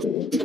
cool.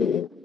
Mm-hmm.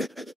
you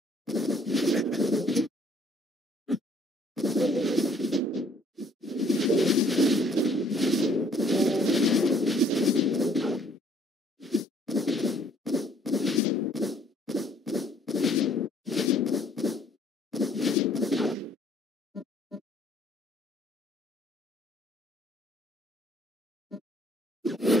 you